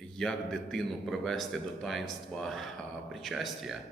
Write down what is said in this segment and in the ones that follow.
Як дитину привести до таїнства причастя?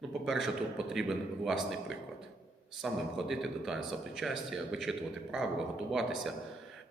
Ну, по-перше, тут потрібен власний приклад. Самим ходити до таїнства причастя, вичитувати правила, готуватися.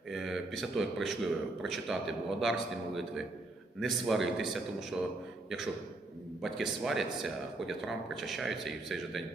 Е, Після того, як прийшли прочитати благодарственні молитви, не сваритися, тому що якщо батьки сваряться, ходять в храм, причащаються, і в цей же день,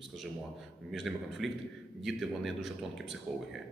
скажімо, між ними конфлікт, діти вони дуже тонкі психологи.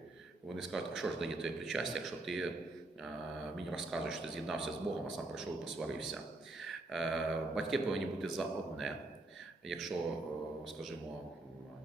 Вони скажуть, а що ж дає твоє причастя, якщо ти мені розказуєш, що ти з'єднався з Богом, а сам прийшов і посварився. Е, Батьки повинні бути за одне. Якщо, е, скажімо,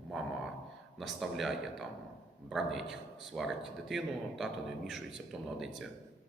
мама наставляє там, бранить, сварить дитину, тато не вмішується, потім наодинці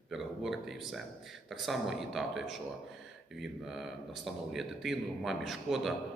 переговорити і все. Так само і тато, якщо він е, настановлює дитину, мамі шкода,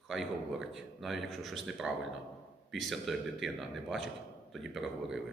хай говорить, навіть якщо щось неправильно. Після того, як дитина не бачить, тоді переговорили,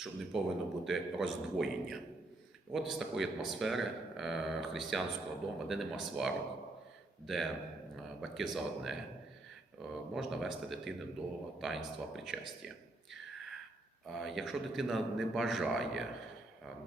щоб не повинно бути роздвоєння. От з такої атмосфери е, християнського дому, де нема сварок, де е, батьки за одне, е, можна вести дитину до таїнства причастя. Якщо дитина не бажає,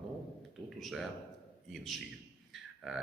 ну тут вже інший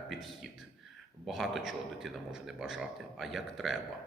підхід. Багато чого дитина може не бажати, а як треба,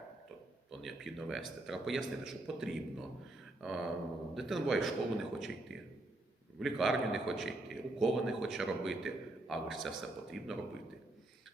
то необхідно вести. Треба пояснити, що потрібно. Дитина буває в школу не хоче йти, в лікарню не хоче йти, уколи не хоче робити, але ж це все потрібно робити.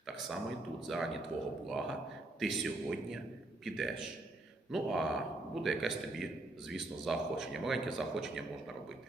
Так само і тут, зарані твого блага, ти сьогодні підеш. Ну а буде якесь тобі, звісно, заохочення. Маленьке заохочення можна робити.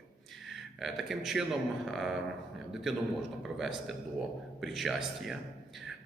Е, Таким чином, е, дитину можна привести до причастя. Е,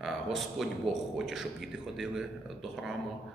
Господь Бог хоче, щоб діти ходили до храму.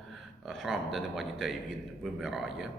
Храм, де немає дітей, він вимирає.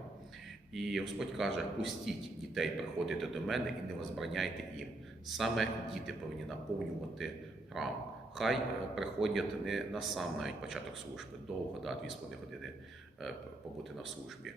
І Господь каже: пустіть дітей приходити до мене і не возбраняйте їм. Саме діти повинні наповнювати храм. Хай е, приходять не на сам навіть початок служби, довго, да, дві з половиною години е, побути на службі.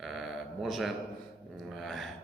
Е, Може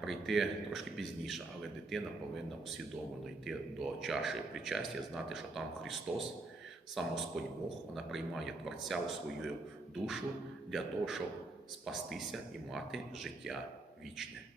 прийти трошки пізніше, але дитина повинна усвідомлено йти до чаші причастя, знати, що там Христос, сам Господь Бог, вона приймає Творця у свою душу для того, щоб спастися і мати життя вічне.